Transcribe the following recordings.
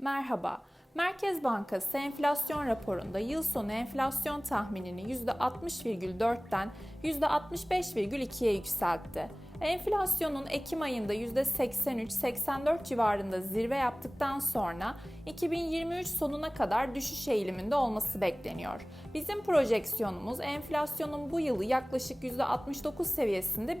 Merhaba. Merkez Bankası enflasyon raporunda yıl sonu enflasyon tahminini %60,4'ten %65,2'ye yükseltti. Enflasyonun Ekim ayında %83-84 civarında zirve yaptıktan sonra 2023 sonuna kadar düşüş eğiliminde olması bekleniyor. Bizim projeksiyonumuz enflasyonun bu yılı yaklaşık %69 seviyesinde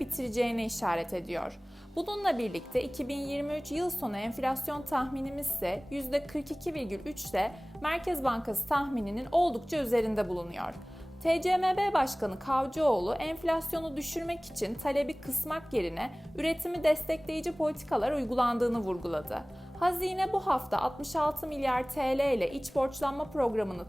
bitireceğine işaret ediyor. Bununla birlikte 2023 yıl sonu enflasyon tahminimiz ise %42,3 ile Merkez Bankası tahmininin oldukça üzerinde bulunuyor. TCMB Başkanı Kavcıoğlu enflasyonu düşürmek için talebi kısmak yerine üretimi destekleyici politikalar uygulandığını vurguladı. Hazine bu hafta 66 milyar TL ile iç borçlanma programını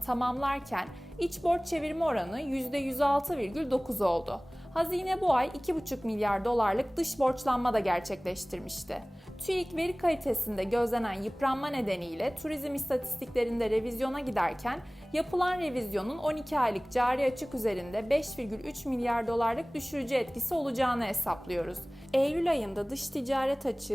tamamlarken iç borç çevirme oranı %106,9 oldu. Hazine bu ay 2,5 milyar dolarlık dış borçlanma da gerçekleştirmişti. TÜİK veri kalitesinde gözlenen yıpranma nedeniyle turizm istatistiklerinde revizyona giderken yapılan revizyonun 12 aylık cari açık üzerinde 5,3 milyar dolarlık düşürücü etkisi olacağını hesaplıyoruz. Eylül ayında dış ticaret açığı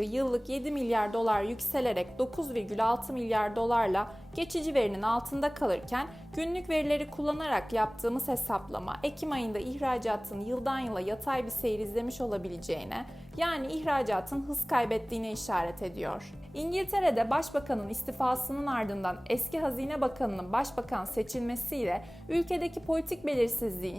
yıllık 7 milyar dolar yükselerek 9,6 milyar dolarla geçici verinin altında kalırken günlük verileri kullanarak yaptığımız hesaplama Ekim ayında ihracatın yıldan yıla yatay bir seyir izlemiş olabileceğine yani ihracatın hız kaybettiğine işaret ediyor. İngiltere'de başbakanın istifasının ardından eski hazine bakanının başbakan seçilmesiyle ülkedeki politik belirsizliğin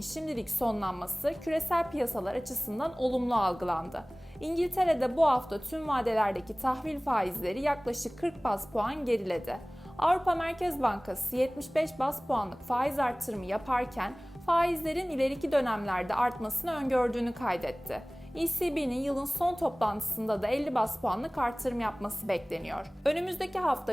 şimdilik sonlanması küresel piyasalar açısından olumlu algılandı. İngiltere'de bu hafta tüm vadelerdeki tahvil faizleri yaklaşık 40 bas puan geriledi. Avrupa Merkez Bankası 75 bas puanlık faiz artırımı yaparken faizlerin ileriki dönemlerde artmasını öngördüğünü kaydetti. ECB'nin yılın son toplantısında da 50 bas puanlık artırım yapması bekleniyor. Önümüzdeki hafta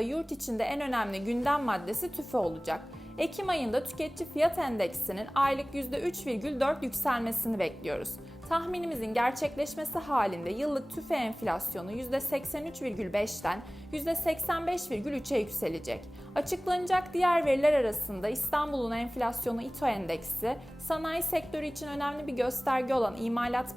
yurt içinde en önemli gündem maddesi tüfe olacak. Ekim ayında tüketici fiyat endeksinin aylık %3,4 yükselmesini bekliyoruz. Tahminimizin gerçekleşmesi halinde yıllık tüfe enflasyonu %83,5'ten %85,3'e yükselecek. Açıklanacak diğer veriler arasında İstanbul'un enflasyonu İTO endeksi, sanayi sektörü için önemli bir gösterge olan imalat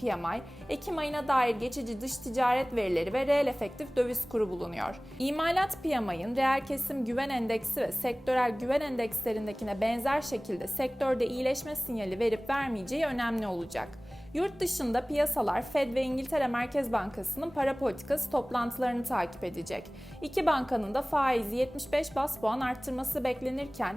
PMI, Ekim ayına dair geçici dış ticaret verileri ve reel efektif döviz kuru bulunuyor. İmalat PMI'ın reel kesim güven endeksi ve sektörel güven endekslerindekine benzer şekilde sektörde iyileşme sinyali verip vermeyeceği önemli olacak. Yurt dışında piyasalar Fed ve İngiltere Merkez Bankası'nın para politikası toplantılarını takip edecek. İki bankanın da faizi 75 bas puan arttırması beklenirken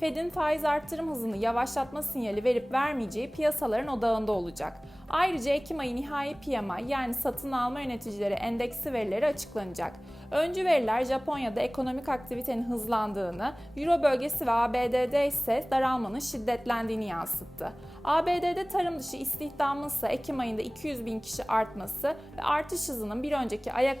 Fed'in faiz arttırım hızını yavaşlatma sinyali verip vermeyeceği piyasaların odağında olacak. Ayrıca Ekim ayı nihai PMI yani satın alma yöneticileri endeksi verileri açıklanacak. Öncü veriler Japonya'da ekonomik aktivitenin hızlandığını, Euro bölgesi ve ABD'de ise daralmanın şiddetlendiğini yansıttı. ABD'de tarım dışı istihdamın ise Ekim ayında 200 bin kişi artması ve artış hızının bir önceki aya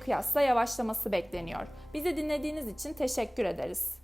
kıyasla yavaşlaması bekleniyor. Bizi dinlediğiniz için teşekkür ederiz.